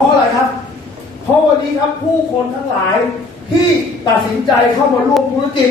เพราะอะไรครับ เพราะวันนี้ครับผู้คนทั้งหลายที่ตัดสินใจเข้ามาร่วมธุรกิจ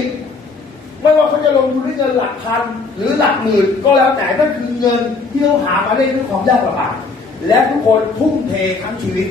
ไม่ว่าเขาจะลงทุนด้วยเงินหลักพันหรือหลักหมื่นก็แล้วแต่นั่นคือเงินที่เขาหามาได้ด้วยความยากลำบากและทุกคนทุ่มเททั้งชีวิต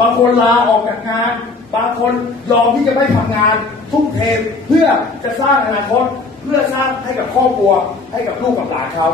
บางคนลาออกจากงาน บางคนยอมที่จะไม่ทำงาน ทุ่มเทเพื่อจะสร้างอนาคตเพื่อสร้างให้กับครอบครัวให้กับลูกกับหลานเขา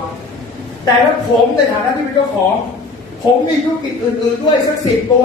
แต่ถ้าผมในฐานะที่เป็นเจ้าของ ผมมีธุรกิจอื่น ๆ ด้วยสักสิบตัว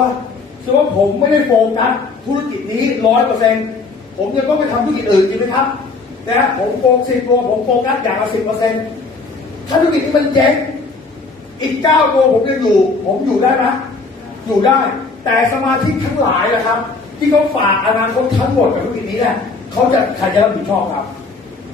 ถือว่าผมไม่ได้โฟกัสธุรกิจนี้ร้อยเปอร์เซ็นต์ผมยังต้องไปทำธุรกิจอื่นจริงไหมครับนะผมโฟกัสสิบตัวผมโฟกัสอย่างละสิบเปอร์เซ็นต์ถ้าธุรกิจนี้มันเจ๊งอีกเก้าตัวผมยังอยู่ ผมอยู่ได้ไหมอยู่ได้ แต่สมาชิกทั้งหลายนะครับ ที่เขาฝากอนาคตทั้งหมดกับธุรกิจนี้เนี่ยเขาจะใครจะรับผิดชอบครับ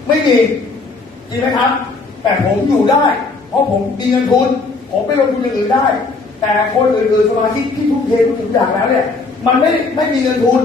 ไม่มีจริงไหมครับ แต่ผมอยู่ได้ เพราะผมมีเงินทุน ผมไปลงทุนอย่างอื่นได้ แต่คนอื่นๆสมาชิกที่ทุ่มเททุกสิ่งอย่างแล้วเนี่ยมันไม่ไม่มีเงินทุน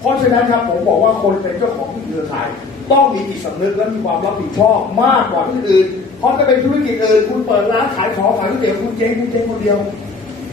เพราะฉะนั้นครับผมบอกว่าคนเป็นเจ้าของที่เครือข่าย ต้องมีจิตสำนึกและมีความรับผิดชอบมากกว่าที่อื่น เพราะจะเป็นธุรกิจอื่นคุณเปิดร้านขายของขายก๋วยเตี๋ยวคุณเจ๊งคุณเจ๊งคนเดียว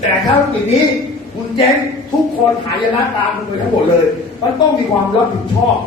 แต่ถ้าธุรกิจนี้คุณเจ๊งทุกคนหายนะตามคุณไปทั้งหมดเลย มันต้องมีความรับผิดชอบ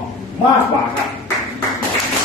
มากกว่าครับ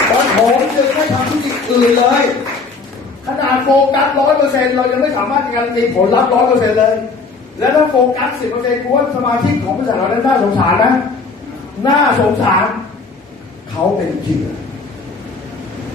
ตอนผมจึงไม่ทำธุรกิจอื่นเลย ขนาดโฟกัสร้อยเปอร์เซ็นต์เรายังไม่สามารถการันตีผลลัพธ์ร้อยเปอร์เซ็นต์เลย แล้วถ้าโฟกัสสิบเปอร์เซ็นต์คุณว่าสมาชิกของบริษัทเรานั้นน่าสงสารนะน่าสงสาร เขาเป็นเหยื่อ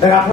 นะครับ